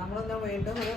നമ്മളിന്ന് വീണ്ടും ഒരു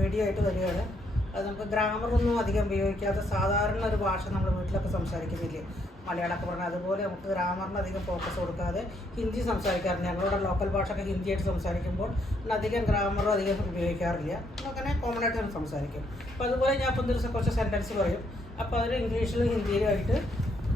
വീഡിയോ ആയിട്ട് വരികയാണ്. അത് നമുക്ക് ഗ്രാമറൊന്നും അധികം ഉപയോഗിക്കാതെ സാധാരണ ഒരു ഭാഷ നമ്മൾ വീട്ടിലൊക്കെ സംസാരിക്കുന്നില്ലേ? മലയാളമൊക്കെ പറഞ്ഞാൽ അതുപോലെ നമുക്ക് ഗ്രാമറിന് അധികം ഫോക്കസ് കൊടുക്കാതെ ഹിന്ദി സംസാരിക്കാറുണ്ട് ഞങ്ങളുടെ ലോക്കൽ ഭാഷയൊക്കെ ഹിന്ദിയായിട്ട് സംസാരിക്കുമ്പോൾ അധികം ഗ്രാമറും അധികം ഉപയോഗിക്കാറില്ല. അങ്ങനെ കോമൺ ആയിട്ട് നമ്മൾ സംസാരിക്കും. അപ്പോൾ അതുപോലെ ഞാൻ ഇപ്പം ദിവസം കുറച്ച് സെന്റൻസ് പറയും. അപ്പോൾ അതിൽ ഇംഗ്ലീഷിലും ഹിന്ദിയിലുമായിട്ട്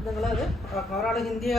നിങ്ങളത് ഒരാൾ ഹിന്ദി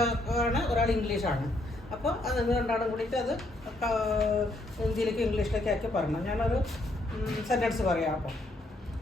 ആണ് ഒരാൾ ഇംഗ്ലീഷാണ് അപ്പോൾ അത് രണ്ടാളും കൂടിയിട്ട് അത് ഹിന്ദിയിലേക്ക് ഇംഗ്ലീഷിലേക്ക് ആക്കി പറഞ്ഞു. ഞാനൊരു സെന്റൻസ് പറയാം അപ്പോൾ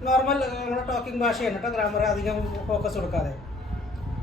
നോർമൽ നമ്മുടെ ടോക്കിംഗ് ഭാഷയാണ് കേട്ടോ ഗ്രാമർ അധികം ഫോക്കസ് കൊടുക്കാതെ.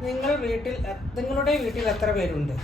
നിങ്ങൾ വീട്ടിൽ നിങ്ങളുടെ വീട്ടിൽ എത്ര പേരുണ്ട്?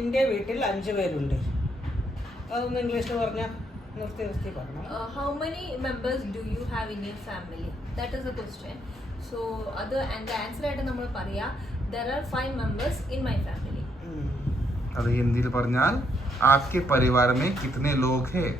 എന്റെ വീട്ടിൽ അഞ്ച് പേരുണ്ട്. അതൊന്ന് ഇംഗ്ലീഷിൽ പറഞ്ഞാൽ നിർത്തി നിർത്തി പറഞ്ഞു. How many members do you have in in family that That a question so അത് answer ആയിട്ട് നമ്മൾ പറയാം there are five members in my family. അത് ഹിന്ദിയിൽ പറഞ്ഞാൽ आपके परिवार में कितने लोग हैं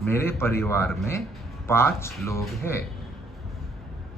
मेरे परिवार में पांच लोग हैं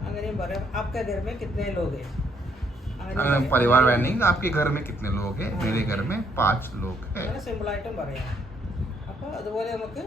അങ്ങനെയും പറയാം ആപ്ക घर में कितने लोग हैं അങ്ങനെ अगर പറയാം. परिवार नहीं आपके घर में कितने लोग हैं मेरे घर में पांच लोग हैं അങ്ങനെ സിമ്പിളായിട്ടും പറയാം അപ്പോൾ അതുപോലെ നമുക്ക്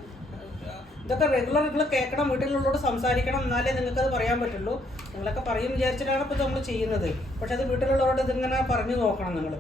ഇതൊക്കെ റെഗുലർ നിങ്ങൾ കേൾക്കണം വീട്ടിലുള്ളവരോട് സംസാരിക്കണം എന്നാലേ നിങ്ങൾക്ക് അത് പറയാൻ പറ്റുള്ളൂ. നിങ്ങളൊക്കെ പറയും വിചാരിച്ചിട്ടാണ് ഇപ്പോൾ നമ്മൾ ചെയ്യുന്നത്. പക്ഷെ അത് വീട്ടിലുള്ളവരോട് ഇതിങ്ങനെ പറഞ്ഞു നോക്കണം നിങ്ങൾ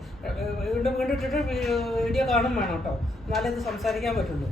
വീണ്ടും വീണ്ടും ഇട്ടിട്ട് വീഡിയോ കാണും വേണം കേട്ടോ. എന്നാലേ ഇത് സംസാരിക്കാൻ പറ്റുള്ളൂ.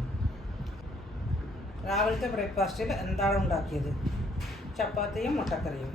രാവിലത്തെ ബ്രേക്ക്ഫാസ്റ്റിൽ എന്താണ് ഉണ്ടാക്കിയത്? ചപ്പാത്തിയും മുട്ടക്കറിയും.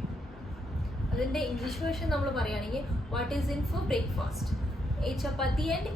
അതിന്റെ ഇംഗ്ലീഷ് വേർഷൻ നമ്മൾ പറയുകയാണെങ്കിൽ what is in for breakfast chapati and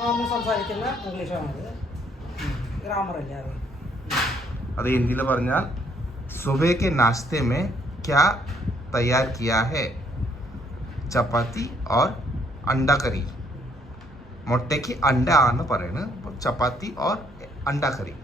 normal സംസാരിക്കുന്ന ഇംഗ്ലീഷാണത്. ഗ്രാമർ അല്ലേ അറിയാം അത് ഹിന്ദിയിൽ പറഞ്ഞാൽ സുബേക്ക് നാസ്തേ മേ ക്യാ തയ്യാർ കിയാ ഹെ? ചപ്പാത്തി ഓർ അണ്ട കറി. മുട്ടയ്ക്ക് അണ്ട ആണ് പറയുന്നത് അപ്പോൾ ചപ്പാത്തി ഓർ അണ്ട കറി.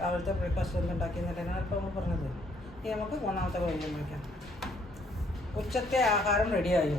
രാവിലത്തെ ബ്രേക്ക്ഫാസ്റ്റ് ഒന്നും ഉണ്ടാക്കിയെന്നില്ലാണ് ഇപ്പോൾ നമ്മൾ പറഞ്ഞത്. ഇനി നമുക്ക് മൂന്നാമത്തെ കാര്യം വയ്ക്കാം ഉച്ചത്തെ ആഹാരം റെഡിയായോ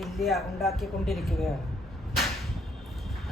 ഇല്ല ഉണ്ടാക്കിക്കൊണ്ടിരിക്കുകയാണ്.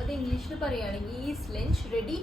അത് ഇംഗ്ലീഷിൽ പറയുകയാണെങ്കിൽ is lunch ready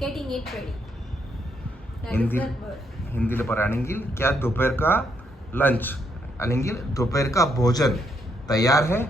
getting it ready Hindi ഹിന്ദിയിൽ പറയുകയാണെങ്കിൽ ക്യാ दोपहर का लंच അല്ലെങ്കിൽ दोपहर का भोजन तैयार है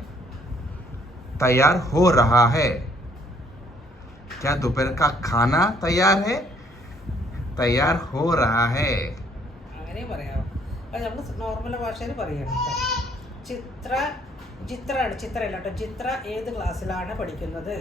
तैयार हो रहा है क्या दोपहर का खाना तैयार है तैयार हो रहा है അങ്ങനെ പറയാം അത് നമ്മൾ നോർമൽ ഭാഷയിൽ പറയണം കേട്ടോ ചിത്ര ചിത്രയാണ് ചിത്രയല്ല കേട്ടോ ചിത്ര ഏത് ക്ലാസ്സിലാണ് പഠിക്കുന്നത്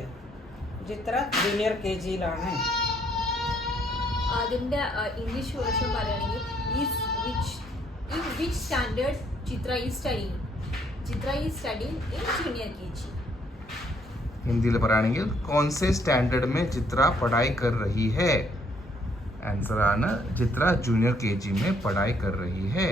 ചിത്ര ജൂനിയർ കെ ജിയിലാണ് അതിന്റെ ഇംഗ്ലീഷ് വേർഷൻ പറയുകയാണെങ്കിൽ is which in which standard Chitra is studying Chitra is studying in junior K G Hindi में പറയുകയാണെങ്കിൽ कौन से स्टैंडर्ड में चित्रा पढ़ाई कर रही है आंसर ആണ് ചിത്ര ജൂനിയർ കെ ജി में पढ़ाई कर रही है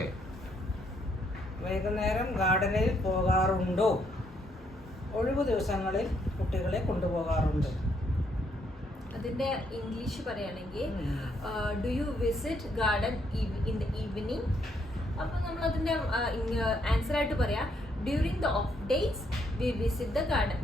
വൈകുന്നേരം ഗാർഡനിൽ പോകാറുണ്ടോ ഒഴിവു ദിവസങ്ങളിൽ കുട്ടികളെ കൊണ്ടുപോകാറുണ്ട് അതിന്റെ ഇംഗ്ലീഷ് പറയുകയാണെങ്കിൽ um. Do you visit garden in the evening അപ്പോൾ നമ്മൾ അതിന്റെ ആൻസർ ആയിട്ട് പറയാം during the of days we visit the garden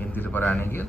Hindi में പറയുകയാണെങ്കിൽ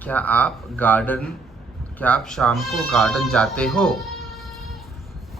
क्या आप गार्डन क्या आप शाम को गार्डन जाते हो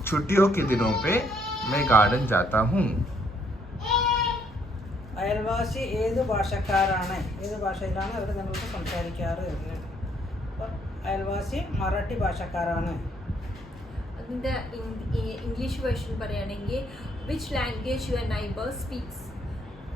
छुट्टियों के दिनों पे मैं गार्डन जाता हूँ അയൽവാസി ഏത് ഭാഷക്കാരാണ് ഏത് ഭാഷയിലാണ് അവർ നിങ്ങൾക്ക് സംസാരിക്കാറ് എന്ന് അപ്പോൾ അയൽവാസി മറാഠി ഭാഷക്കാരാണ് അതിന്റെ ഇംഗ്ലീഷ് വേർഷൻ പറയുകയാണെങ്കിൽ which language your neighbour speaks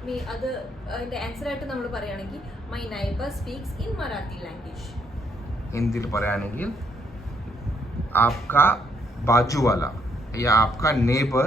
me അത് അതിന്റെ ആൻസർ ആയിട്ട് നമ്മൾ പറയുകയാണെങ്കിൽ my neighbour speaks in Marathi language Hindi में പറയുകയാണെങ്കിൽ आपका बाजू वाला या आपका नेबर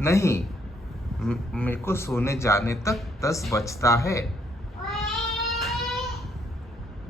नहीं म- मेरे को सोने जाने तक दस बजता है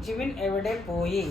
ജിവിൻ എവിടെ പോയി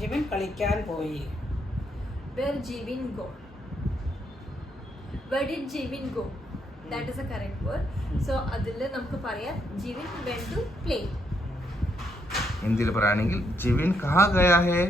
ജിവിൻ കളിക്കാൻ പോയി Where Jivin go? Where did Jivin go? That is a correct word. So അതിൽ നമുക്ക് പറയാം ജിവിൻ went to play. ഹിന്ദിയിൽ പറയുകയാണെങ്കിൽ ജിവിൻ കഹാ ഗയാ ഹേ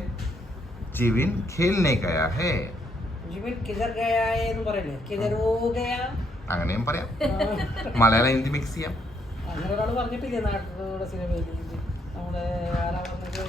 ജിവിൻ ഖേൽനെ ഗയാ ഹേ ജിമിൻ കിതർ ഗയാ എന്ന് പറയില്ലേ? കിതറോ ഗയാ അങ്ങനെയും പറയാം. മലയാളം ഹിന്ദി മിക്സ് ചെയ്യാം. അങ്ങനെ ഒരാൾ പറഞ്ഞിട്ടില്ലേ നാട്ടിലൂടെ സിനിമയിൽ നമ്മുടെ ആരാ പറഞ്ഞത്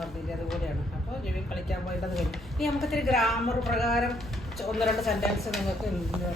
പറഞ്ഞില്ലേ? അതുപോലെയാണ്. അപ്പോൾ കളിക്കാൻ പോയിട്ടത് കഴിഞ്ഞു. ഇനി നമുക്ക് ഗ്രാമർ പ്രകാരം ഒന്ന് രണ്ട് സെന്റൻസ് നിങ്ങൾക്ക്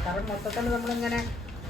കാരണം മൊത്തത്തിൽ നമ്മളിങ്ങനെ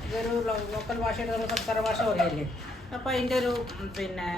ഇതൊരു ലോക്കൽ ഭാഷയുടെ നമ്മൾ സംസാര ഭാഷ പറയല്ലേ അപ്പോൾ അതിന്റെ ഒരു പിന്നെ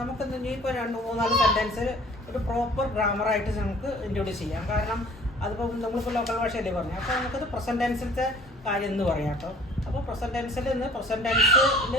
നമുക്ക് എന്തെങ്കിലും ഇപ്പോൾ രണ്ട് മൂന്നാൽ സെന്റൻസ് ഒരു പ്രോപ്പർ ഗ്രാമറായിട്ട് നമുക്ക് ഇൻട്രൊഡ്യൂസ് ചെയ്യാം. കാരണം അതിപ്പോൾ നമ്മളിപ്പോൾ ലോക്കൽ ഭാഷയല്ലേ പറഞ്ഞു. അപ്പോൾ നമുക്കത് പ്രസന്റ് ടെൻസിലത്തെ കാര്യം എന്ന് പറയാം കേട്ടോ. അപ്പോൾ പ്രസന്റ് ടെൻസിൽ നിന്ന് പ്രസന്റ് ടെൻസിൽ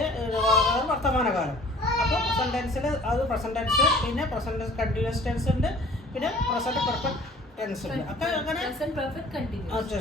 വർത്തമാനകാലം. അപ്പോൾ പ്രസന്റ് ടെൻസിൽ അത് പ്രസന്റ് ടെൻസ് പിന്നെ പ്രസന്റ് കണ്ടിന്യൂസ് ടെൻസ് ഉണ്ട് പിന്നെ പ്രസന്റ് പെർഫെക്റ്റ് ടെൻസ് ഉണ്ട്. അപ്പോൾ അങ്ങനെ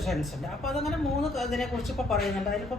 ടെൻസ് ഉണ്ട്. അപ്പോൾ അതങ്ങനെ മൂന്ന് ഇതിനെക്കുറിച്ച് ഇപ്പോൾ പറയുന്നുണ്ട്. അതിലിപ്പോൾ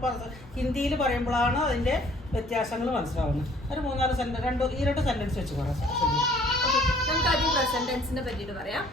ഹിന്ദിയിൽ പറയുമ്പോഴാണ് അതിന്റെ വ്യത്യാസങ്ങൾ മനസ്സിലാവുന്നു. ഒരു മൂന്നാൽ സെന്റൻസ് രണ്ട് ഈ രണ്ട് സെന്റൻസ് വെച്ച് പറയാം. അതിൽ പറ്റിയിട്ട് പറയാം.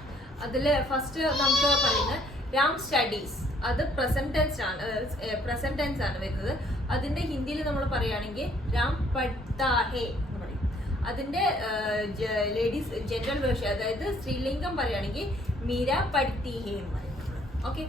അതിൽ ഫസ്റ്റ് നമുക്ക് പറയുന്നത് രാം സ്റ്റഡീസ് അത് പ്രസന്റ് ടെൻസ് ആണ് പ്രസന്റ് ടെൻസ് ആണ് വരുന്നത്. അതിന്റെ ഹിന്ദിയിൽ നമ്മൾ പറയുകയാണെങ്കിൽ രാം പഠിത്താഹേ എന്ന് പറയും. അതിന്റെ ലേഡീസ് ജനറൽ വേർഷൻ അതായത് സ്ത്രീലിംഗം പറയുകയാണെങ്കിൽ മീര പഠിത്തീഹേ എന്ന് പറയും. ഓക്കെ?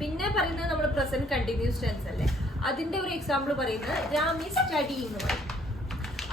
പിന്നെ പറയുന്നത് നമ്മൾ പ്രസന്റ് കണ്ടിന്യൂസ് ടെൻസ് അല്ലേ? അതിന്റെ ഒരു എക്സാമ്പിൾ പറയുന്നത് രാം ഈസ് സ്റ്റഡിങ് പറയും.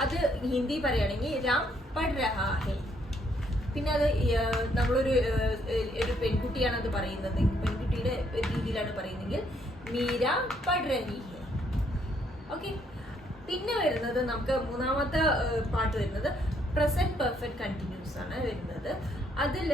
അത് ഹിന്ദി പറയുകയാണെങ്കിൽ രാം പഠ് പിന്നെ അത് നമ്മളൊരു ഒരു പെൺകുട്ടിയാണ് അത് പറയുന്നത്. പെൺകുട്ടിയുടെ രീതിയിലാണ് പറയുന്നതെങ്കിൽ മീര പഠ് ഓക്കെ പിന്നെ വരുന്നത് നമുക്ക് മൂന്നാമത്തെ പാട്ട് വരുന്നത് പ്രസന്റ് പെർഫെക്റ്റ് കണ്ടിന്യൂസ് ആണ് വരുന്നത്. അതിൽ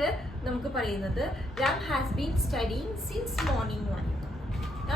നമുക്ക് പറയുന്നത് Ram has been studying since morning one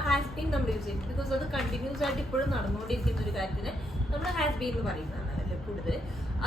has been നമ്മൾ യൂസ് ചെയ്യുന്നത് ബിക്കോസ് അത് കണ്ടിന്യൂസ് ആയിട്ട് ഇപ്പോഴും നടന്നുകൊണ്ടിരിക്കുന്ന ഒരു കാര്യത്തിന് നമ്മൾ ഹാസ് ബീൻ എന്ന് പറയുന്നതാണ് അല്ലെ കൂടുതൽ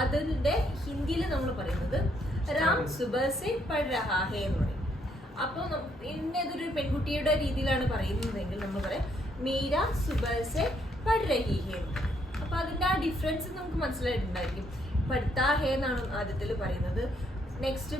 അതിന്റെ ഹിന്ദിയിൽ നമ്മൾ പറയുന്നത് രാം സുബസെ സിംഗ് രഹാ ഹേ എന്ന് പറയും. അപ്പോൾ പിന്നെ ഇതൊരു പെൺകുട്ടിയുടെ രീതിയിലാണ് പറയുന്നതെങ്കിൽ നമ്മൾ പറയാം മീര സുബസെ സെ രഹി ഹേ എന്ന് പറയും. അപ്പോൾ അതിന്റെ ആ ഡിഫറൻസ് നമുക്ക് മനസ്സിലായിട്ടുണ്ടായിരിക്കും. പഠിത്താ ഹേ എന്നാണ് ആദ്യത്തിൽ പറയുന്നത്. നെക്സ്റ്റ്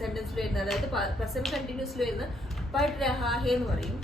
സെന്റൻസിൽ വരുന്നത്. അതായത് പ്രസന്റ് കണ്ടിന്യൂസിൽ വരുന്ന പഴ് രഹാ ഹേ എന്ന് പറയും.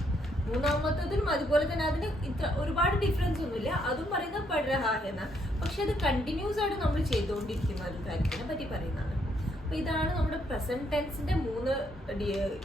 മൂന്നാമത്തതിനും അതുപോലെ തന്നെ അതിന് ഇത്ര ഒരുപാട് ഡിഫറൻസ് ഒന്നുമില്ല. അതും പറയുന്നത് പഴ് എന്ന. പക്ഷെ അത് കണ്ടിന്യൂസ് ആയിട്ട് നമ്മൾ ചെയ്തുകൊണ്ടിരിക്കുന്ന ഒരു കാര്യത്തിനെ പറ്റി പറയുന്നതാണ്. അപ്പൊ ഇതാണ് നമ്മുടെ പ്രസന്റ് ടെൻസിന്റെ മൂന്ന്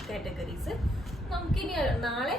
കാറ്റഗറീസ് നമുക്കിനി നാളെ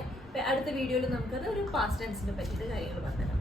അടുത്ത വീഡിയോയിൽ നമുക്കത് ഒരു പാസ്റ്റ് ടെൻസിനെ പറ്റിയിട്ട് കാര്യങ്ങൾ പറഞ്ഞുതരാം.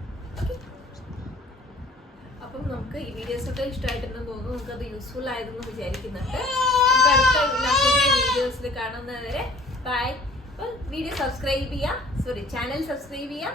അപ്പം നമുക്ക് ഈ വീഡിയോസ് ഒക്കെ ഇഷ്ടമായിട്ടുണ്ടെന്ന് തോന്നുന്നു. നമുക്ക് അത് യൂസ്ഫുൾ ആയതെന്ന് വിചാരിക്കുന്നുണ്ട്. നമുക്ക് അടുത്ത വീഡിയോസിൽ കാണുന്നവരെ ബൈ അപ്പോൾ വീഡിയോ സബ്സ്ക്രൈബ് ചെയ്യുക സോറി ചാനൽ സബ്സ്ക്രൈബ് ചെയ്യുക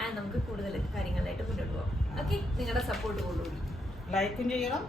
ആൻഡ് നമുക്ക് കൂടുതൽ കാര്യങ്ങളായിട്ട് മുന്നോട്ട് പോകാം. ഓക്കെ നിങ്ങളുടെ സപ്പോർട്ട് കൊണ്ടുകൂടി ലൈക്കും ചെയ്യണം.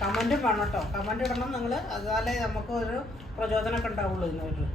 കമന്റും വേണം കേട്ടോ കമന്റ് ഇടണം നിങ്ങൾ അതുപോലെ നമുക്ക് ഒരു പ്രചോദനമൊക്കെ ഉണ്ടാവുള്ളൂ ഇതിനൊരു.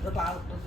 ഇത്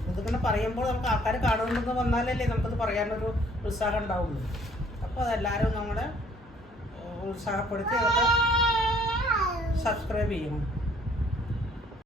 ഇതിങ്ങനെ പറയുമ്പോൾ നമുക്ക് ആൾക്കാർ കാണുന്നുണ്ടെന്ന് വന്നാലല്ലേ നമുക്കത് പറയാനൊരു ഉത്സാഹം ഉണ്ടാവുള്ളൂ. അപ്പോൾ അതെല്ലാവരും നമ്മളെ ഉത്സാഹപ്പെടുത്തി അതൊക്കെ സബ്സ്ക്രൈബ് ചെയ്യണം.